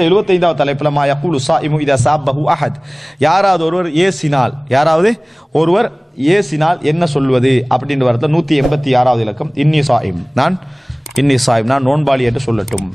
எழுபத்தைந்தாவது தலைப்பில் மா யக்கூலு இமு இதா சாப்பஹு அஹத். யாராவது ஒருவர் ஏசினால் யாராவது ஒருவர் ஏசினால் என்ன சொல்வது? அப்படின்ற வரத்தில் நூற்றி எண்பத்தி ஆறாவது இலக்கம். இன்னி சாயிம். நான் இன்னி சாயிம். நான் நோன்பாளி என்று சொல்லட்டும்.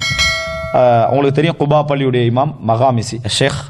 உங்களுக்கு தெரியும் குபா பள்ளியுடைய இமாம் மகாமிசி ஷேக்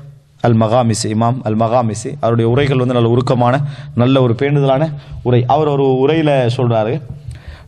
அல் மகாமிசி இமாம் அல் மகாமிசி அவருடைய உரைகள் வந்து நல்ல உருக்கமான நல்ல ஒரு பேணுதலான உரை. அவர் ஒரு உரையில் சொல்கிறாரு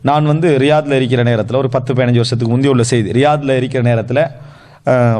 நான் வந்து ரியாத்தில் இருக்கிற நேரத்தில் ஒரு பத்து பதினஞ்சு வருஷத்துக்கு முந்தைய உள்ள செய்தி ரியாத்தில் இருக்கிற நேரத்தில்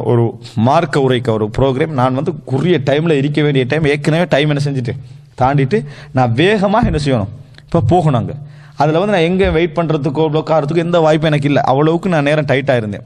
ஒரு மார்க்க உரைக்க ஒரு ப்ரோக்ராம் நான் வந்து குறுகிய டைமில் இருக்க வேண்டிய டைம் ஏற்கனவே டைம் என்ன செஞ்சுட்டு தாண்டிட்டு நான் வேகமாக என்ன செய்யணும்? இப்போ போகணும் அங்கே. அதில் வந்து நான் எங்கே வெயிட் பண்ணுறதுக்கோ உட்காரத்துக்கோ எந்த வாய்ப்பும் எனக்கு இல்லை. அவ்வளவுக்கு நான் நேரம் டைட்டாக இருந்தேன்.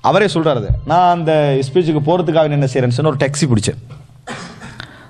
அவரே சொல்கிறாரு நான் அந்த ஸ்பீச்சுக்கு போகிறதுக்காக என்ன செய்கிறேன்னு சொன்ன ஒரு டாக்ஸி பிடிச்சேன்.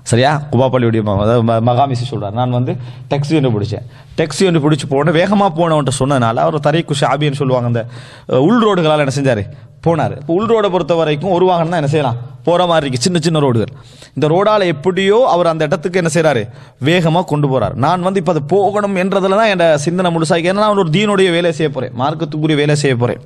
சரியா? குபாப்பள்ளியுடைய அதாவது ம- மகாமிசி சொல்கிறார் நான் வந்து டெக்ஸி ஒன்று பிடிச்சேன். டெக்ஸி ஒன்று பிடிச்சி போனேன் வேகமாக போனவன்ட்ட சொன்னதுனால அவர் தரைக்கு ஆபின்னு சொல்லுவாங்க அந்த உள் ரோடுகளால் என்ன செஞ்சார்? போனார். இப்போ உள் ரோடை பொறுத்த வரைக்கும் ஒரு வாகனம் தான் என்ன செய்யலாம்? போகிற மாதிரி இருக்கு. சின்ன சின்ன ரோடுகள். இந்த ரோடால் எப்படியோ அவர் அந்த இடத்துக்கு என்ன செய்கிறாரு வேகமாக கொண்டு போகிறார் நான் வந்து இப்போ அது போகணும் என்றதில் தான் என் சிந்தனை முழுசாக ஏன்னா நான் ஒரு தீனுடைய வேலை செய்ய போகிறேன் மார்க்கத்துக்குரிய வேலை செய்ய போகிறேன்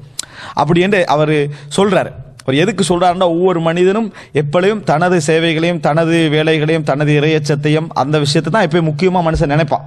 அப்படி என்று அவர் சொல்கிறாரு அவர் எதுக்கு சொல்கிறாருன்னா ஒவ்வொரு மனிதனும் எப்பளையும் தனது சேவைகளையும் தனது வேலைகளையும் தனது இறையச்சத்தையும் அந்த விஷயத்தை தான் எப்போயும் முக்கியமாக மனுஷன் நினைப்பான்.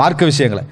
மார்க்க விஷயங்களை.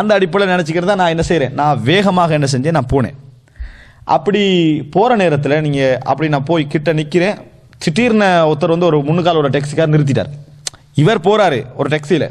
அந்த அடிப்படையில் நினச்சிக்கிறதா நான் என்ன செய்கிறேன் நான் வேகமாக என்ன செஞ்சேன்? நான் போனேன். அப்படி போகிற நேரத்தில் நீங்கள் அப்படி நான் போய் கிட்ட நிற்கிறேன் திடீர்னு ஒருத்தர் வந்து ஒரு முன்னுக்கால ஒரு டெக்ஸிக்கார் நிறுத்திட்டார். இவர் போகிறாரு ஒரு டெக்ஸியில்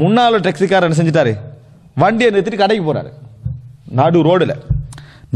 முன்னால் டெக்ஸிக்கார் என்ன செஞ்சிட்டாரு? வண்டியை நிறுத்திட்டு கடைக்கு போகிறாரு நடு ரோடில்.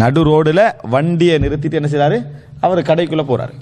நடு ரோடில் வண்டியை நிறுத்திட்டு என்ன செய்கிறாரு அவர் கடைக்குள்ளே போகிறாரு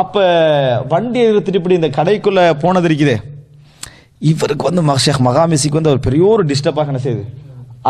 அப்போ வண்டியை நிறுத்திட்டு இப்படி இந்த கடைக்குள்ளே போனது இருக்குதே. இவருக்கு வந்து ஷேக் மகாமிசிக்கு வந்து ஒரு பெரிய ஒரு டிஸ்டர்பாக என்ன செய்யுது?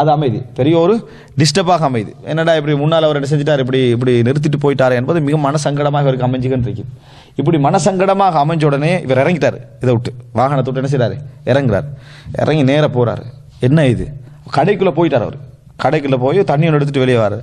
அது அமைதி. பெரிய ஒரு டிஸ்டர்பாக அமைது. என்னடா இப்படி முன்னால் அவர் என்ன செஞ்சிட்டார்? இப்படி இப்படி நிறுத்திட்டு போயிட்டார் என்பது மிக மனசங்கடமாக இவருக்கு அமைஞ்சுக்கிட்டு இருக்குது இப்படி மனசங்கடமாக அமைஞ்ச உடனே இவர் இறங்கிட்டார். இதை விட்டு. வாகனத்தை விட்டு என்ன செய்றாரு? இறங்குறார். இறங்கி நேராக போகிறாரு என்ன இது? கடைக்குள்ளே போயிட்டார் அவர். கடைக்குள்ளே போய் தண்ணியோட எடுத்துட்டு வெளியே வர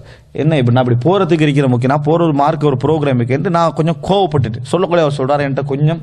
என்ன இப்படி நான் இப்படி போகிறதுக்கு இருக்கிற முக்கியம்? நான் போகிற ஒரு மார்க் ஒரு ப்ரோக்ராம் என்று நான் கொஞ்சம் கோவப்பட்டுட்டு சொல்லக்கூடிய அவர் சொல்கிறார் என்கிட்ட கொஞ்சம்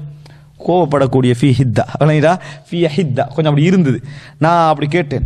கோவப்படக்கூடிய ஃபி ஹித்தா விளங்கிடா ஃபி ஹித்தா கொஞ்சம் அப்படி இருந்தது. நான் அப்படி கேட்டேன்.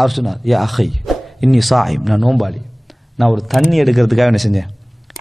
அவர் சொன்னார் ஏ அஹை இன்னி சாயம் நான் நோம்பாளி. நான் ஒரு தண்ணி எடுக்கிறதுக்காக என்ன செஞ்சேன்?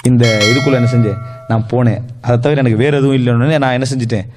இந்த இதுக்குள்ளே என்ன செஞ்சேன்? நான் போனேன். அதை தவிர எனக்கு வேறு எதுவும் இல்லைன்னு நான் என்ன செஞ்சிட்டேன்?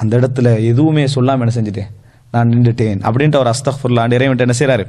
அந்த இடத்துல எதுவுமே சொல்லாமல் என்ன செஞ்சிட்டேன்? நான் நின்றுட்டேன். அப்படின்ட்டு அவர் அஸ்தஃபுல்லாண்டு இறைவன்ட்டு என்ன செய்கிறாரு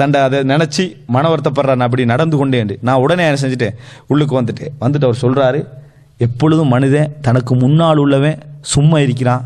தண்டை அதை நினச்சி மன வருத்தப்படுறான் அப்படி நடந்து கொண்டேன் நான் உடனே என்ன செஞ்சுட்டேன்? உள்ளுக்கு வந்துட்டேன். வந்துட்டு அவர் சொல்கிறாரு எப்பொழுதும் மனிதன் தனக்கு முன்னால் உள்ளவன் சும்மா இருக்கிறான்.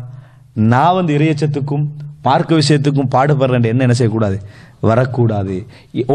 நான் வந்து இறையச்சத்துக்கும் மார்க்க விஷயத்துக்கும் பாடுபடுறேன் என்ன என்ன செய்யக்கூடாது? வரக்கூடாது.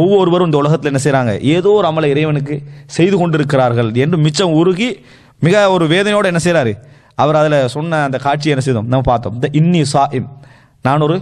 ஒவ்வொருவரும் இந்த உலகத்தில் என்ன செய்கிறாங்க ஏதோ ஒரு அமலை இறைவனுக்கு செய்து கொண்டிருக்கிறார்கள் என்று மிச்சம் உருகி மிக ஒரு வேதனையோடு என்ன செய்கிறாரு அவர் அதில் சொன்ன அந்த காட்சியை என்ன செய்தோம்? நம்ம பார்த்தோம். த இன்னி சாயிம். நான் ஒரு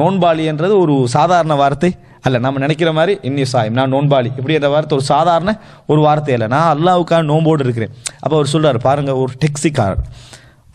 நோன்பாளி என்றது ஒரு சாதாரண வார்த்தை அல்ல. நம்ம நினைக்கிற மாதிரி இன்னி சாயம். நான் நோன்பாளி. இப்படி என்ற வார்த்தை ஒரு சாதாரண ஒரு வார்த்தை இல்லை நான் அல்லாவுக்காக நோன்போடு இருக்கிறேன். அப்போ அவர் சொல்கிறார் பாருங்கள் ஒரு டெக்ஸிக்காரர்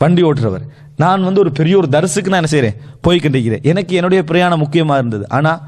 வண்டி ஓட்டுறவர். நான் வந்து ஒரு பெரிய ஒரு தரிசுக்கு நான் என்ன செய்கிறேன் போய் கண்டிக்கிறேன் எனக்கு என்னுடைய பிரயாணம் முக்கியமாக இருந்தது. ஆனால்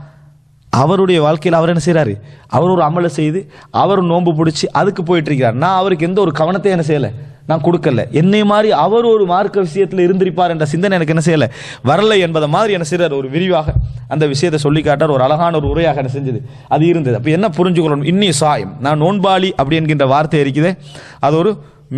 அவருடைய வாழ்க்கையில் அவர் என்ன செய்கிறாரு அவர் ஒரு அமலை செய்து அவர் நோன்பு பிடிச்சி அதுக்கு போயிட்டு இருக்கிறார் நான் அவருக்கு எந்த ஒரு கவனத்தையும் என்ன செய்யலை. நான் கொடுக்கல. என்னை மாதிரி அவர் ஒரு மார்க்க விஷயத்தில் இருந்திருப்பார் என்ற சிந்தனை எனக்கு என்ன செய்யலை. வரலை என்பதை மாதிரி என்ன செய்கிறார் ஒரு விரிவாக அந்த விஷயத்தை சொல்லி காட்டார். ஒரு அழகான ஒரு உரையாக என்ன செஞ்சது. அது இருந்தது. அப்போ என்ன புரிஞ்சுக்கொள்ளணும்? இன்னி சாயம். நான் நோன்பாளி அப்படி என்கின்ற வார்த்தை இருக்குது. அது ஒரு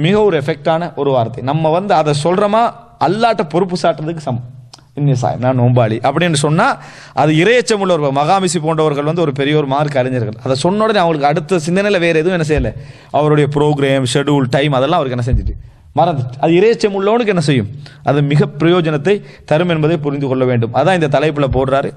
மிக ஒரு எஃபெக்டான ஒரு வார்த்தை. நம்ம வந்து அதை சொல்கிறோமா அல்லாட்ட பொறுப்பு சாட்டுறதுக்கு சமம். இன்னி நான் நோம்பாளி. அப்படின்னு சொன்னால் அது இரையச்சம் உள்ளவர்கள் மகாமிசி போன்றவர்கள் வந்து ஒரு பெரிய ஒரு மார்க் அறிஞர்கள். அதை சொன்ன உடனே அவங்களுக்கு அடுத்த சிந்தனையில் வேறு எதுவும் என்ன செய்யலை. அவருடைய ப்ரோக்ராம் ஷெடியூல் டைம் அதெல்லாம் அவருக்கு என்ன செஞ்சுட்டு மறந்துட்டு. அது இரையச்சம் உள்ளவனுக்கு என்ன செய்யும்? அது மிக பிரயோஜனத்தை தரும் என்பதை புரிந்து கொள்ள வேண்டும். அதான் இந்த தலைப்பில் போடுறாரு.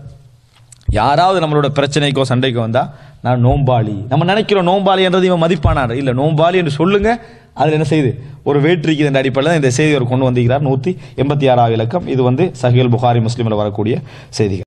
யாராவது நம்மளோட பிரச்சனைக்கோ சண்டைக்கோ வந்தால் நான் நோம்பாளி. நம்ம நினைக்கிறோம் நோம்பாளி என்றது இவன் மதிப்பானார் இல்லை நோம்பாளி என்று சொல்லுங்க. அதில் என்ன செய்யுது ஒரு வேற்றிக்கு இந்த அடிப்படையில் தான் இந்த செய்தி அவர் கொண்டு வந்திருக்கிறார். நூற்றி எண்பத்தி ஆறாவது இலக்கம். இது வந்து சஹில் புகாரி முஸ்லீமில் வரக்கூடிய செய்திகள்.